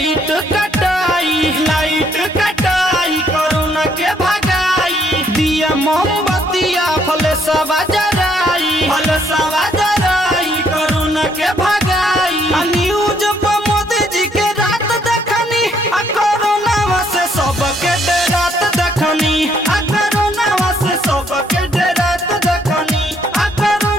Carlito.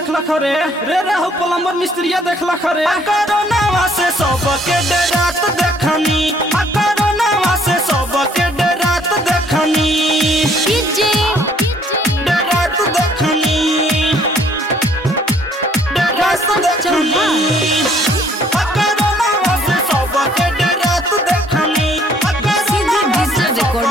देखला खरे रे रहु प्लम्बर मिस्त्रिया देखला खरे करो नवा से सबके डरात देखनी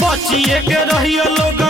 बचिए के रही लोग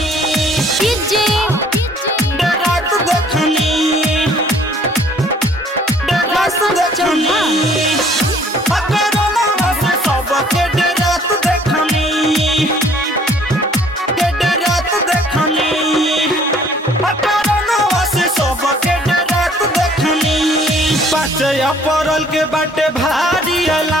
पाचया परल के बाटे भारी अला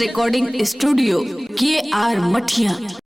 रिकॉर्डिंग स्टूडियो के आर मठिया